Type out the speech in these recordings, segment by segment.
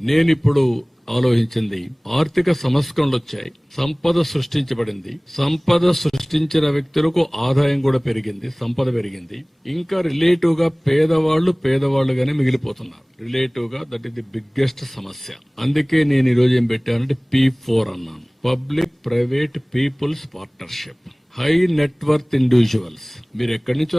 నేనిప్పుడు ఆలోచించింది ఆర్థిక సంస్కరణలు వచ్చాయి సంపద సృష్టించబడింది. సంపద సృష్టించిన వ్యక్తులకు ఆదాయం కూడా పెరిగింది సంపద పెరిగింది. ఇంకా రిలేటివ్గా పేదవాళ్ళు పేదవాళ్ళుగానే మిగిలిపోతున్నారు. రిలేటివ్గా దట్ ఈస్ ది బిగ్గెస్ట్ సమస్య. అందుకే నేను ఈ రోజు ఏం పెట్టానంటే పీ ఫోర్ అన్నాను. Public private people's partnership. High net worth individuals. మీరు ఎక్కడి నుంచో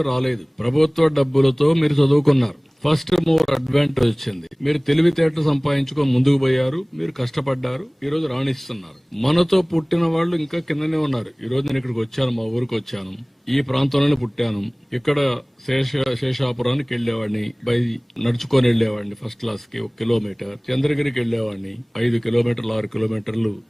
రాలేదు. ప్రభుత్వ డబ్బులతో మీరు చదువుకున్నారు. ఫస్ట్ మోర్ అడ్వాంటేజ్ వచ్చింది. మీరు తెలివితేటలు సంపాదించుకొని ముందుకు పోయారు మీరు కష్టపడ్డారు ఈ రోజు రాణిస్తున్నారు. మనతో పుట్టిన వాళ్ళు ఇంకా కిందనే ఉన్నారు. ఈ రోజు నేను ఇక్కడికి వచ్చాను మా ఊరికి వచ్చాను. ఈ ప్రాంతంలోనే పుట్టాను. ఇక్కడ శేష శేషాపురానికి వెళ్ళేవాడిని బై నడుచుకొని వెళ్ళేవాడిని ఫస్ట్ క్లాస్కి ఒక కిలోమీటర్. చంద్రగిరికి వెళ్ళేవాడిని ఐదు కిలోమీటర్లు ఆరు కిలోమీటర్లు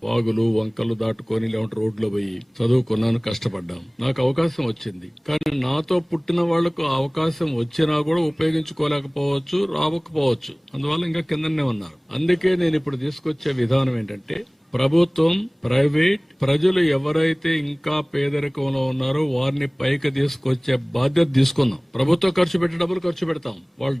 వాగులు వంకలు దాటుకొని లేవంటే రోడ్లో పోయి చదువుకున్నాను కష్టపడ్డాం. నాకు అవకాశం వచ్చింది. కానీ నాతో పుట్టిన వాళ్ళకు అవకాశం వచ్చినా కూడా ఉపయోగించుకోలేకపోవచ్చు రావకపోవచ్చు అందువల్ల ఇంకా కిందనే ఉన్నారు. అందుకే నేను ఇప్పుడు తీసుకొచ్చే విధానం ఏంటంటే ప్రభుత్వం ప్రైవేట్ ప్రజలు ఎవరైతే ఇంకా పేదరికంలో ఉన్నారో వారిని పైకి తీసుకొచ్చే బాధ్యత తీసుకుందాం. ప్రభుత్వం ఖర్చు పెట్టే డబ్బులు ఖర్చు పెడతాం. వాళ్ళు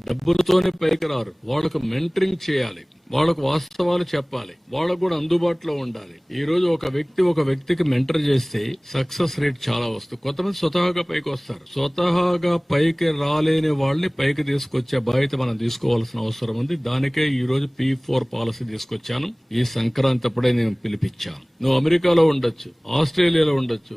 డబ్బులతోనే పైకి రారు. వాళ్ళకు మెంటరింగ్ చేయాలి. వాళ్ళకు వాస్తవాలు చెప్పాలి. వాళ్ళకు కూడా అందుబాటులో ఉండాలి. ఈ రోజు ఒక వ్యక్తి ఒక వ్యక్తికి మెంటర్ చేస్తే సక్సెస్ రేట్ చాలా వస్తుంది కొంతమంది స్వతహాగా పైకి వస్తారు. స్వతహాగా పైకి రాలేని వాళ్ళని పైకి తీసుకొచ్చే బాధ్యత మనం తీసుకోవాల్సిన అవసరం ఉంది. దానికే ఈ రోజు పీ ఫోర్ పాలసీ తీసుకొచ్చాను. ఈ సంక్రాంతి అప్పుడే నేను పిలిపించాను. నువ్వు అమెరికాలో ఉండొచ్చు ఆస్ట్రేలియాలో ఉండొచ్చు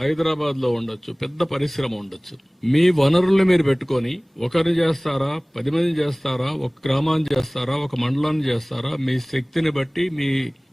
హైదరాబాద్లో ఉండొచ్చు పెద్ద పరిశ్రమ ఉండొచ్చు. మీ వనరుల్ని మీరు పెట్టుకొని ఒకరిని చేస్తారా పది మంది చేస్తారా ఒక గ్రామాన్ని చేస్తారా ఒక మండలాన్ని చేస్తారా మీ శక్తిని బట్టి మీ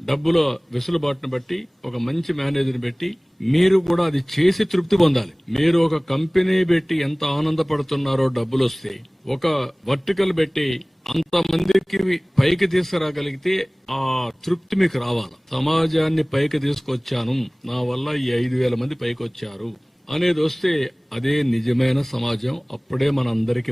డబ్బుల వెసులుబాటుని బట్టి ఒక మంచి మేనేజర్ని పెట్టి మీరు కూడా అది చేసి తృప్తి పొందాలి. మీరు ఒక కంపెనీ పెట్టి ఎంత ఆనందపడుతున్నారో డబ్బులు వస్తే ఒక వర్టికల్ పెట్టి అంత మందికి పైకి తీసుకురాగలిగితే ఆ తృప్తి మీకు రావాలి. సమాజాన్ని పైకి తీసుకొచ్చాను. నా వల్ల ఈ ఐదు వేల మంది పైకి వచ్చారు అనేది వస్తే అదే నిజమైన సమాజం అప్పుడే మనందరికీ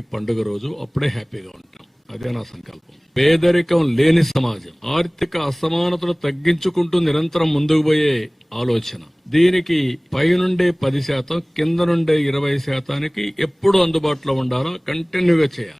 పండుగ రోజు అప్పుడే హ్యాపీగా ఉంటాం. అదే నా సంకల్పం. పేదరికం లేని సమాజం ఆర్థిక అసమానతలు తగ్గించుకుంటూ నిరంతరం ముందుకు పోయే ఆలోచన. దీనికి పైనుండే పది శాతం కింద నుండే ఇరవై శాతానికి ఎప్పుడు అందుబాటులో ఉండాలో కంటిన్యూగా చేయాలి.